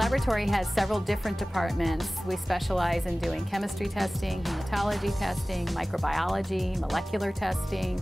laboratory has several different departments. We specialize in doing chemistry testing, hematology testing, microbiology, molecular testing.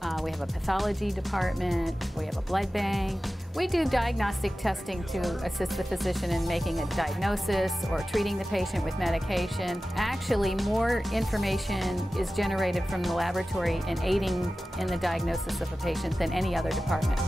Uh, we have a pathology department. We have a blood bank. We do diagnostic testing to assist the physician in making a diagnosis or treating the patient with medication. Actually, more information is generated from the laboratory in aiding in the diagnosis of a patient than any other department.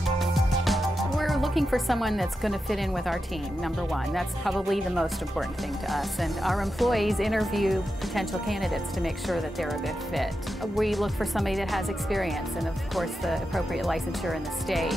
Looking for someone that's going to fit in with our team, number one. That's probably the most important thing to us. And our employees interview potential candidates to make sure that they're a good fit. We look for somebody that has experience and, of course, the appropriate licensure in the state.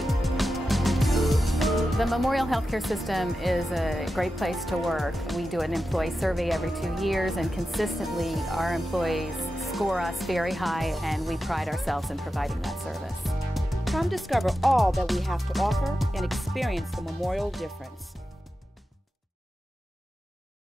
The Memorial Healthcare System is a great place to work. We do an employee survey every two years and consistently our employees score us very high and we pride ourselves in providing that service. Come discover all that we have to offer and experience the Memorial difference.